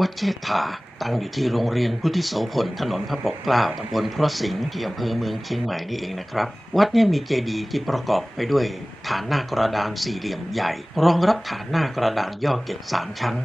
วัดเชษฐาตั้งอยู่ที่โรงเรียนพุทธิโสพลถนนพระปกเกล้าตำบลพระสิงห์ที่อำเภอเมืองเชียงใหม่นี่เองนะครับ วัดนี่ยมีเจดีย์ที่ประกอบไปด้วยฐานหน้ากระดานสี่เหลี่ยมใหญ่ รองรับฐานหน้ากระดานย่อเกตสามชั้น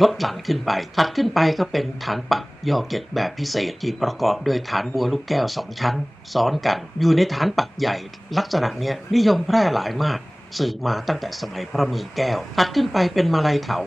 ลดหลั่นขึ้นไป ถัดขึ้นไปก็เป็นฐานปัดย่อเกตแบบพิเศษที่ประกอบด้วยฐานบัวลูกแก้วสองชั้น ซ้อนกัน อยู่ในฐานปัดใหญ่ ลักษณะเนี้ยนิยมแพร่หลายมาก สืบมาตั้งแต่สมัยพระเมืองแก้ว ถัดขึ้นไปเป็นมาลัยเถา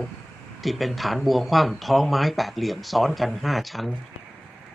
ที่เป็นฐานบัวคว่ำท้องไม้แปดเหลี่ยมซ้อนกัน 5 ชั้น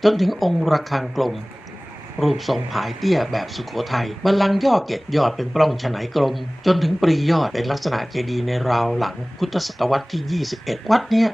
จนถึงองค์ระฆังกลม รูปทรงผายเตี้ยแบบสุขโขทัยบัลลังก์ย่อเกตยอดเป็นปล้องฉไนกลม จนถึงปรียอดเป็นลักษณะเจดีย์ในราวหลังพุทธศตวรรษที่ 21 วัดเนี้ย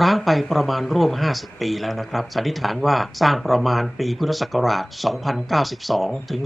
ร้างไปประมาณร่วม 50 ปีแล้วนะครับ สันนิษฐานว่าสร้างประมาณปีพุทธศักราช 2092 ถึง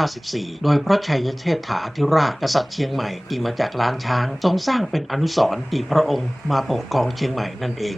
2094 โดยพระชัยเทพถาธิราชกษัตริย์เชียงใหม่ที่มาจากล้านช้าง ทรงสร้างเป็นอนุสรณ์ที่พระองค์มาปกครองเชียงใหม่นั่นเอง